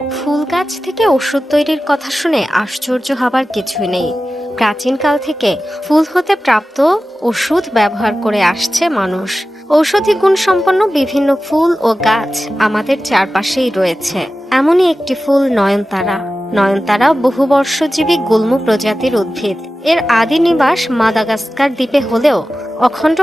ফুল গাছ থেকে ওষুধ তৈরির কথা শুনে আশ্চর্য হবার কিছুই নেই। প্রাচীনকাল থেকে ফুল হতে প্রাপ্ত ওষুধ ব্যবহার করে আসছে মানুষ। ঔষধি গুণসম্পন্ন বিভিন্ন ফুল ও গাছ আমাদের চারপাশেই রয়েছে। এমনই একটি ফুল নয়নতারা। নয়নতারা বহুবর্ষজীবী গুল্ম প্রজাতির উদ্ভিদ। এর আদি নিবাস মাদাগাস্কার দ্বীপে হলেও অখণ্ড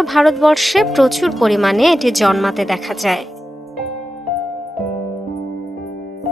ভারতবর্ষে প্রচুর পরিমাণে এটি জন্মাতে দেখা যায়।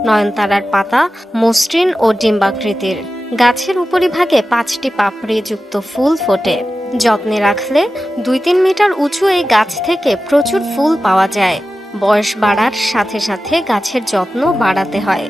নয়নতারার পাতা, মসৃণ ও ডিম্বাকৃতির। গাছের উপরিভাগে পাঁচটি পাপড়ি যুক্ত ফুল ফোটে। যত্নে রাখলে দুই তিন মিটার উঁচু এই গাছ থেকে প্রচুর ফুল পাওয়া যায়। বয়স বাড়ার সাথে সাথে গাছের যত্ন বাড়াতে হয়।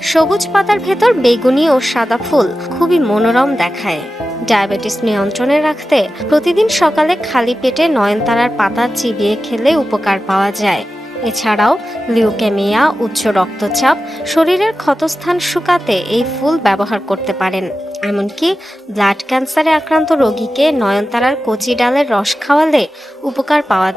সবুজ পাতার ভেতর বেগুনি ও সাদা ফুল খুবই মনোরম দেখায়। ডায়াবেটিস নিয়ন্ত্রণে রাখতে প্রতিদিন সকালে খালি পেটে নয়নতারার পাতা চিবিয়ে খেলে উপকার পাওয়া যায়। এছাড়াও লিউকেমিয়া, উচ্চ রক্তচাপ, শরীরের ক্ষতস্থান শুকাতে এই ফুল ব্যবহার করতে পারেন। এমনকি ব্লাড ক্যান্সারে আক্রান্ত রোগীকে নয়নতারার কচি ডালের রস খাওয়ালে উপকার পাওয়া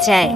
যায়।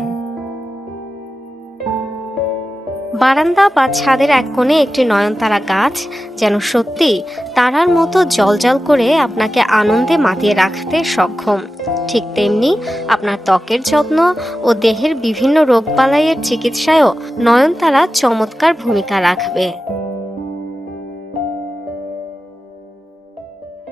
বারান্দা বা ছাদের এক কোণে একটি নয়নতারা গাছ যেন সত্যি তারার মতো জলজল করে আপনাকে আনন্দে মাতিয়ে রাখতে সক্ষম। ঠিক তেমনি আপনার ত্বকের যত্ন ও দেহের বিভিন্ন রোগবালাইয়ের চিকিৎসায়ও নয়নতারা চমৎকার ভূমিকা রাখবে।